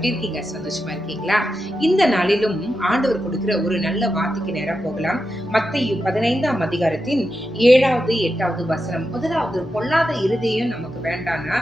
எப்படி இருக்கீங்க சந்தோஷமா இருக்கீங்களா? இந்த நாளிலும் ஆண்டவர் கொடுக்கிற ஒரு நல்ல வார்த்தைக்கு நேரம் போகலாம். மத்திய பதினைந்தாம் அதிகாரத்தின் ஏழாவது எட்டாவது வசனம். முதலாவது பொல்லாத இருதயம் நமக்கு வேண்டாம்னா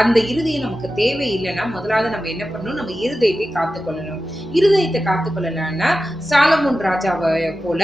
அந்த இருதயம் நமக்கு தேவை இல்லைன்னா முதலாவது நம்ம என்ன பண்ணணும்? நம்ம இருதயத்தை காத்துக்கொள்ளணும் இருதயத்தை காத்துக்கொள்ளலாம்னா சாலமோன் ராஜாவை போல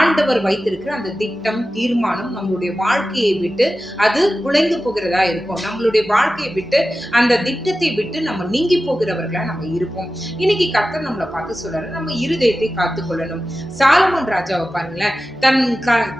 ஆண்டவர் வைத்திருக்கிற அந்த திட்டம் தீர்மானம் நம்மளுடைய வாழ்க்கையை விட்டு அது குலைந்து போகிறதா இருக்கும். நம்மளுடைய வாழ்க்கையை விட்டு அந்த திட்டத்தை விட்டு நம்ம நீங்கி போகிறவர்களா நம்ம இருப்போம். இன்னைக்கு கர்த்தர் நம்மளை பார்த்து சொல்றாரு நம்ம இருதயத்தை காத்துக்கொள்ளணும். சாலமன் ராஜாவை பாருங்களேன் தன்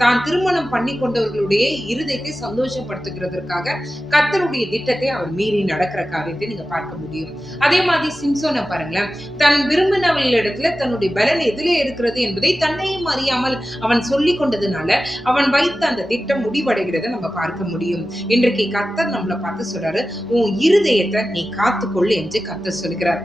தான் திருமணம் பண்ணி கொண்டவர்களுடைய இருதயத்தை சந்தோஷப்படுத்துகிறதற்காக கர்த்தருடைய திட்டத்தை அவர் மீறி நடக்கிற காரியத்தை நீங்க பார்க்க முடியும். அதே மாதிரி சிம்சோனை பாருங்களேன் தன் விரும்பினவர்களிடத்துல தன்னுடைய பலன் எதிலே இருக்கிறது என்பதை தன்னையும் அறியாமல் அவன் சொல்லி கொண்டதுனால அவன் வைத்த அந்த திட்டம் முடிவடைகிறத நம்ம பார்க்க முடியும். இன்றைக்கு கத்தர் நம்மளை பார்த்து சொல்றாரு உன் இருதயத்தை நீ காத்துக்கொள்ளு என்று கத்தர் சொல்கிறார்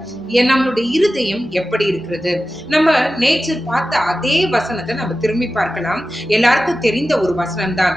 நம்மளுடைய இருதயம் எப்படி இருக்கிறது? நம்ம நேச்சர் பார்த்த அதே வசனத்தை நம்ம திரும்பி பார்க்கலாம். எல்லாருக்கும் தெரிந்த ஒரு வசனம் தான்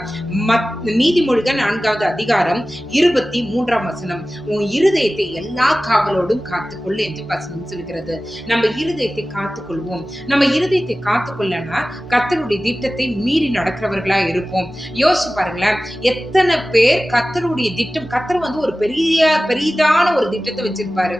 நீதிமொழிகள் நான்காவது அதிகாரம் இருபத்தி மூன்றாம் வசனம். உன் இருதயத்தை எல்லா காவலோடும் காத்துக்கொள்ளு என்று வசனம் சொல்கிறது. நம்ம இருதயத்தை காத்துக்கொள்வோம். நம்ம இருதயத்தை காத்துக்கொள்ளனா கத்தருடைய திட்டத்தை மீறி நடக்கிறவர்களா இருப்போம். யோசிச்சு பாருங்களேன். எத்தனை பேர் கத்தருடைய திட்டம் கத்தர் வந்து ஒரு பெரிய பெரிதான ஒரு திட்டத்தை வச்சிருப்பாரு.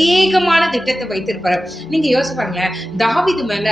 பிரத்யேகமான திட்டத்தை வைத்திருப்பாரு. நீங்க யோசிச்சு பாருங்களேன் தாவிது மேல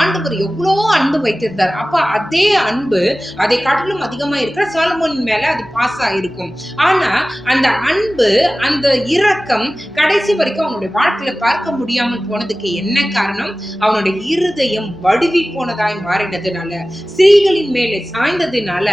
ஆண்டவர் எவ்வளோ அன்பு வைத்திருந்தார். அப்ப அதே அன்பு அதை காட்டிலும் அதிகமா இருக்கிற சாலமோன் மேல அது பாஸ் ஆயிருக்கும். ஆனா அந்த அன்பு அந்த இரக்கம் கடைசி வரைக்கும் அவனுடைய வாழ்க்கையில பார்க்க முடியாமல் போனதுக்கு என்ன காரணம்? அவனுடைய இருதயம் வடுவி போனதாய் மாறினதுனால ஸ்திரீகளின் மேலே சாய்ந்ததுனால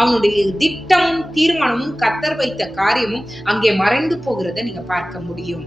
அவனுடைய திட்டமும் தீர்மானமும் கத்தர் வைத்த காரியமும் அங்கே மறைந்து போகிறத நீங்க பார்க்க முடியும்.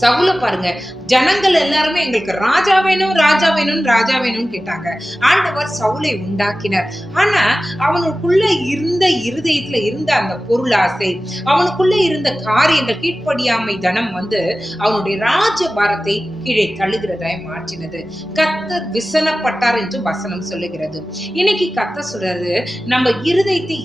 சவுல பாருங்க. ஜனங்கள் எல்லாருமே எங்களுக்கு ராஜா வேணும் ராஜா வேணும் ராஜா வேணும்னு கேட்டாங்க. ஆண்டவர் சவுலை உண்டாக்கினார். ஆனா அவனுக்குள்ள இருந்த இருதயத்துல இருந்த அந்த பொருள் ஆசை அவனுக்குள்ள இருந்த காரியங்கள் கீழ்ப்படியாமை தனம் வந்து அவனுடைய ராஜ பாரத்தை கீழே தள்ளுகிறதாய் மாற்றினது. கத்த விசனப்பட்டார் என்று வசனம் சொல்லுகிறது. இன்னைக்கு கத்த சொல்றது நம்ம இருதயத்தை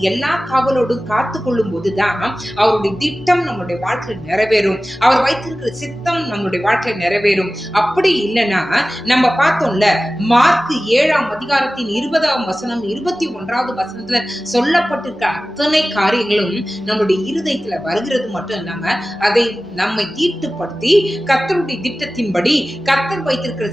எல்லா காவலோடும் காத்து கொள்ளும் போதுதான் அவருடைய திட்டம் நம்மளுடைய வாழ்க்கையில் நிறைவேறும். அவர் வைத்திருக்கிற சித்தம் நம்மளுடைய வாழ்க்கையில் நிறைவேறும். அப்படி இல்லைன்னா நம்ம பார்த்தோம்ல மார்க் ஏழாம் அதிகாரத்தின் இருபதாம் வசனம் இருபத்தி ஒன்றாவது வசனத்துல சொல்லப்பட்டிருக்க அத்தனை காரியங்களும் நம்மளுடைய இருதயத்துல வருகிறது மட்டும் இல்லாம அதை நம்மை தீட்டுப்படுத்தி கத்தருடைய திட்டத்தின்படி கத்தர் வைத்திருக்கிற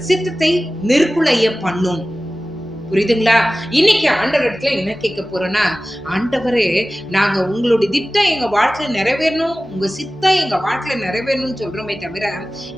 சித்தத்தை நிற்குலைய பண்ணும். புரியுதுங்களா? இன்னைக்கு ஆண்டவர் இடத்துல என்ன கேட்க போறோம்னா ஆண்டவரே நாங்க உங்களுடைய திட்டம் எங்க வாழ்க்கையில நிறைவேறணும் உங்க சித்தம் எங்க வாழ்க்கையில நிறைவேறணும்னு சொல்றோமே தவிர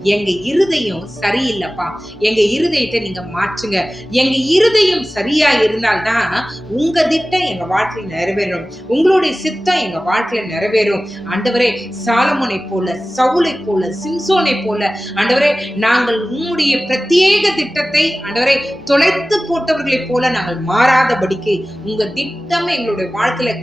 எங்க இருதயம் சரியில்லைப்பா. எங்க இருதயத்தை நீங்க மாற்றுங்க. எங்க இருதயம் சரியா இருந்தால்தான் உங்க திட்டம் எங்க வாழ்க்கையில நிறைவேறும். உங்களுடைய சித்தம் எங்க வாழ்க்கையில நிறைவேறும். ஆண்டவரே சாலமோனை போல சவுலை போல சிம்சோனை போல ஆண்டவரே நாங்கள் உங்களுடைய பிரத்யேக திட்டத்தை ஆண்டவரே தொலைத்து போட்டவர்களை போல நாங்கள் மாறாதபடிக்கு உங்க திட்டம் எங்களுடைய வாழ்க்கையில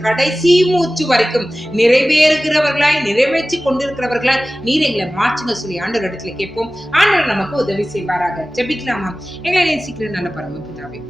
கடைசி மூச்சு வரைக்கும் நிறைவேறுகிறவர்களாய் நிறைவேற்றி கொண்டிருக்கிறவர்களாய் நீர் எங்களை மாற்றுங்க சொல்லி ஆண்டவர் இடத்துல கேட்போம். ஆண்டவர் நமக்கு உதவி செய்வாராக. ஜெபிக்கலாமா? எங்களை நேசிக்கிற நல்ல பரமபிதாவே.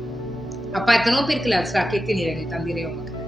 அப்பா எத்தனோ பேருக்கு அசாக்கியத்தை நீர் எங்களை தந்திரே உமக்கு.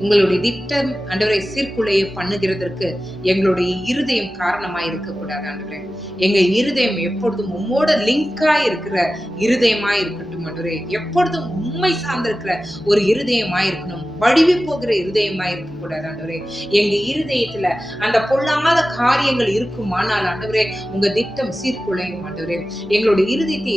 உங்களுடைய திட்டம் ஆண்டவரை சீர்குலைய பண்ணுகிறதற்கு எங்களுடைய இருதயம் காரணமா இருக்கக்கூடாது ஆண்டவரே எங்க இருதயம் எப்பொழுதும் உம்மோட லிங்கா இருக்கிற இருதயமா இருக்கட்டும் ஆண்டவரே எப்பொழுதும் உண்மை சார்ந்திருக்கிற ஒரு இருதயமா இருக்கணும் வடிவி போகிற இருதயமா இருக்கக்கூடாது ஆண்டவரே எங்க இருதயத்துல அந்த பொல்லாத காரியங்கள் இருக்குமானால் ஆண்டவரே உங்க திட்டம் சீர்குலையும் ஆண்டவரே எங்களுடைய இருதயத்தை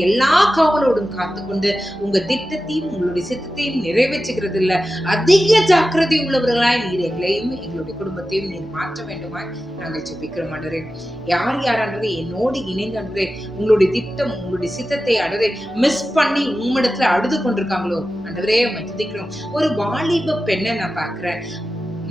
எல்லா காவலோடும் காத்துக்கொண்டு உங்க திட்டத்தையும் உங்களுடைய சித்தத்தையும் நிறைவேற்றுகிறது இல்ல அதிக ஜாக்கிரதை உள்ளவர்களாய் நீர் எங்களையும் எங்களுடைய குடும்பத்தையும் நீர் மாற்ற வேண்டுமாய் நாங்கள் ஜெபிக்கிறோம் ஆண்டவரே யார் யார் ஆண்டவரே என்னோடு இணைந்து ஆண்டவரே உங்களுடைய திட்டம் உங்களுடைய சித்தத்தை ஆண்டவரே மிஸ் பண்ணி உம்மிடத்துல அழுது கொண்டிருக்காங்களோ? ஆண்டவரே மதிக்கிறோம் ஒரு வாலிப பெண்ணை நான் பாக்குறேன்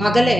மகளே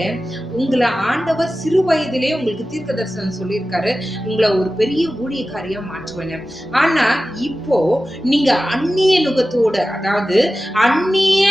உங்களை ஆண்டவர் சிறு வயதிலே உங்களுக்கு தீர்க்க தரிசனம் சொல்லியிருக்காரு. உங்களை ஒரு பெரிய ஊழியக்காரியா மாற்றுவேன். ஆனா இப்போ நீங்க அந்நிய நுகத்தோட அதாவது அந்நிய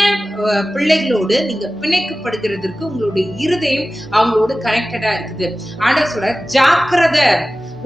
பிள்ளைகளோடு நீங்க பிணைக்கப்படுகிறதற்கு உங்களுடைய இருதயம் அவங்களோட கனெக்டடா இருக்குது. ஆண்டவர் சொல்ற ஜாக்கிரதை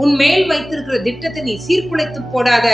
உன் மேல் வைத்திருக்கிற திட்டத்தை நீ சீர்குலைத்து போடாத.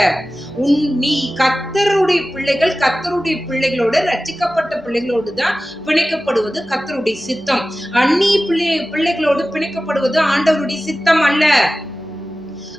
உன் நீ கத்தருடைய பிள்ளைகள் கத்தருடைய பிள்ளைகளோட ரச்சிக்கப்பட்ட பிள்ளைகளோடு தான் பிணைக்கப்படுவது கத்தருடைய சித்தம். சித்தம். அந்நிய பிள்ளை பிள்ளைகளோடு பிணைக்கப்படுவது ஆண்டவருடைய சித்தம் அல்ல.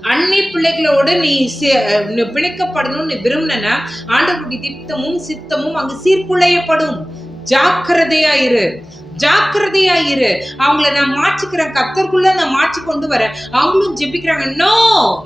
அன்னை பிள்ளைகளோடு நீ சி- அஹ் பிணைக்கப்படணும்னு நீ விரும்பினா ஆண்டவருடைய திட்டமும் சித்தமும் அங்கு சீர்குலையப்படும். ஜாக்கிரதையா இரு. ஜாக்கிரதையா இரு. அவங்கள நான் மாற்றிக்கிறேன். கத்தருக்குள்ள நான் மாற்றி கொண்டு வரேன். அவங்களும் ஜெபிக்கிறாங்க. நோ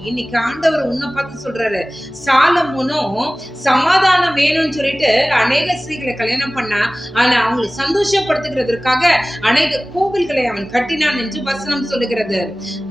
இன்னைக்கு ஆண்டவர் உன்னை பார்த்து சொல்றாரு. சாலமுனும் சமாதானம் வேணும்னு சொல்லிட்டு அநேக ஸ்திரீகளை கல்யாணம் பண்ணா ஆனா அவங்களை சந்தோஷப்படுத்துகிறதுக்காக அநேக கோவில்களை அவன் கட்டினான் என்று வசனம் சொல்லுகிறது.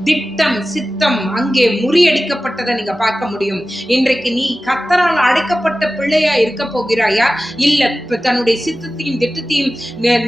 திட்டம் சித்தம் அங்கே முறியடிக்கப்பட்டதை நீங்க பார்க்க முடியும். இன்றைக்கு நீ கத்தரால் அடைக்கப்பட்ட பிள்ளையா இருக்க போகிறாயா? இல்ல இப்ப தன்னுடைய சித்தத்தையும் திட்டத்தையும்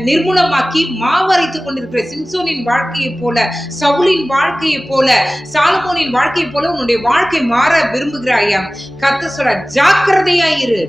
நிர்மூலமா உருவாக்கி மாவரைத்துக் கொண்டிருக்கிற சிம்சோனின் வாழ்க்கையை போல சவுலின் வாழ்க்கையை போல சாலமோனின் வாழ்க்கையை போல உன்னுடைய வாழ்க்கை மாற விரும்புகிறாயா? கத்த சொல்ற ஜாக்கிரதையா இரு.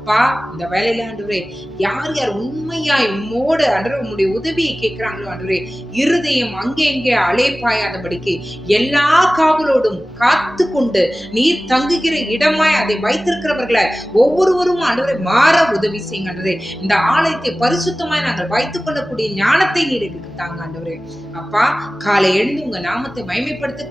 அப்பா இந்த வேலையில ஆண்டவரே யார் யார் உண்மையாய் உம்மோடு ஆண்டவரே உம்முடைய உதவியை கேட்கிறாங்களோ ஆண்டவரே இருதயம் அங்கே இங்கே அலைப்பாயாதபடிக்கு எல்லா காவலோடும் காத்து கொண்டு நீர் தங்குகிற இடமாய் அதை வைத்திருக்கிறவர்களை ஒவ்வொருவரும் ஆண்டவரை மாற உதவி செய்யுங்க ஆண்டவரே. இந்த ஆலயத்தை பரிசுத்தமாய் நாங்கள் வைத்துக் கொள்ளக்கூடிய ஞானத்தை நீர் எங்களுக்கு தாங்க ஆண்டவரே. அப்பா காலை எழுந்து உங்க நாமத்தை மயமைப்படுத்த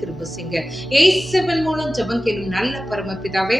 கிருப செய்யுங்க. ஏசவன் மூலம் ஜபம் கேளும் நல்ல பரமபிதாவே